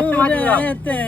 দূরেতে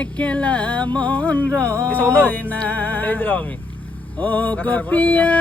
একলা মন রয় না। ও গোপিয়া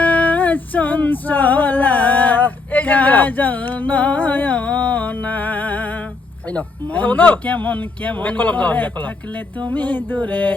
চঞ্চলা কাজল নয়না। কেমন কেমন থাকলে তুমি দূরে।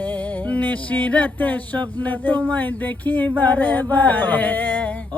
নিশিরাতে স্বপ্নে তোমায় দেখি বারে বারে।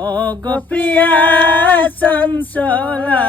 ও গোপিয়া চঞ্চলা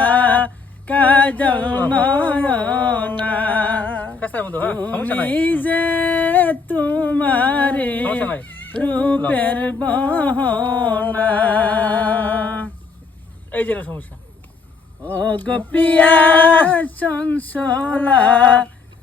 কাজল নয়না হ্যাঁ তুমি যে তোমারে রূপের বহনা। এই যে সমস্যা। ও গোপিয়া চঞ্চলা।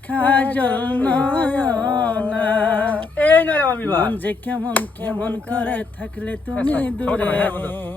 কাজল নয়না এই নয় মন যে কেমন কেমন করে থাকলে তুমি হ্যাঁ, দূরে। হ্যাঁ।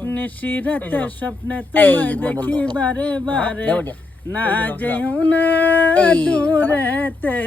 নিশিরাতে স্বপ্নে তোমায় দেখি বারে। বারে। না যেও না দূরেতে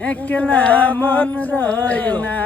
একলা মন রয় না।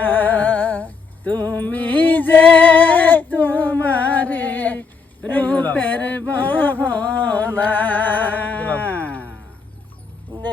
তুমি যে তোমারে রূপের বহনা।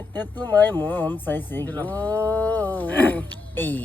দেখতে তোমায় মন চাইছে গো। এই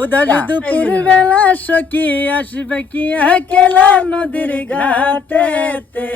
উদার দুপুর বেলা সখী আসবে কি একলা নদীর ঘাটেতে?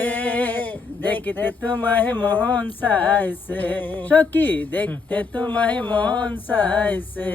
দেখতে তোমায় মন চাইছে। সখী দেখতে তোমায় মন চাইছে।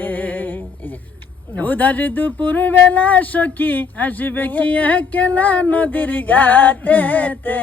উদার দুপুর বেলা সখী আসবে কি একলা নদীর ঘাটেতে?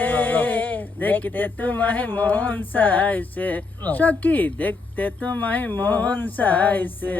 দেখতে তোমায় মন চাইছে সখী দেখতে তোমায় মন চাইছে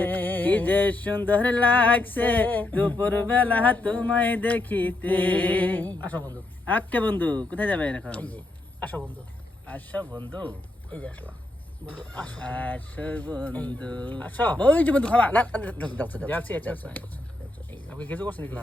কি যে সুন্দর লাগছে দুপুর বেলা তোমায় দেখিতে আসো বন্ধু আজকে বন্ধু কোথায় যাবেন এখন আসো বন্ধু আসো বন্ধু এই যে আসলাম আসো বন্ধু আসো ওই যে বন্ধু খাবা না না, দাও, দাও, দাও, যাচ্ছি আচ্ছা দাও, দাও, দাও, দাও, এই যে। আপনি কিছু করছেন না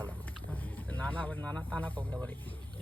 না না না না তা না কম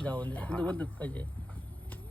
যাও বন্ধু বন্ধু এই যে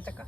টাকা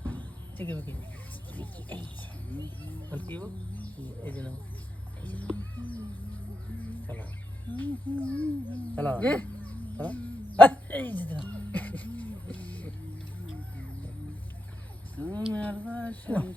কি হ্যাঁ।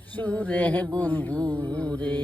সুরে বন্ধু রে।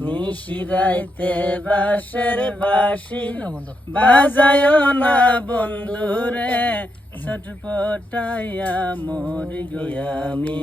নিশিরাইতে বাসের বাসি বাজায় না বন্ধু রে। ছটপটাইয়া মরি গয়ামি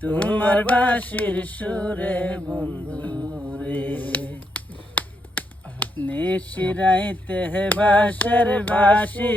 তোমার বাসির সুরে বন্ধু রে নিশিরাইতে বাসের বাসি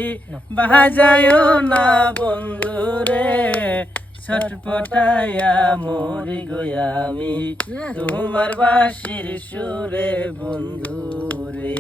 বাজায় না বন্ধু রে ছটপটাইয়া মরি গয়ামি তোমার বাসির সুরে বন্ধু রে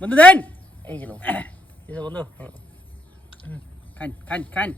বন্ধু দেন। এই দিছে বন্ধু খান খান খান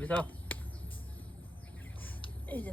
দিছ এই যে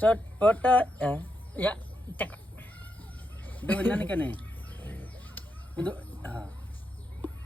চটপট ইয়া টাকা দেব না কেন বন্ধু হ্যাঁ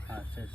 হ্যাঁ শেষ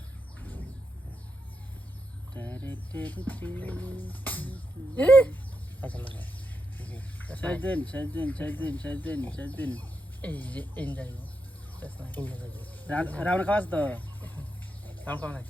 সাজেন সাজেন সাজেন সাজেন সাজেন এই যে এনজয় রাউন্ড খাওয়াস তো? রাউন্ড খাওয়া নাই।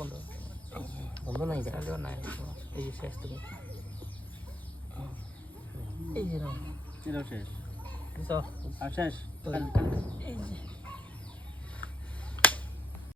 বন্ধ? বন্ধ নাই নাই। এই শেষ তুমি। এই শেষ। শেষ? শেষ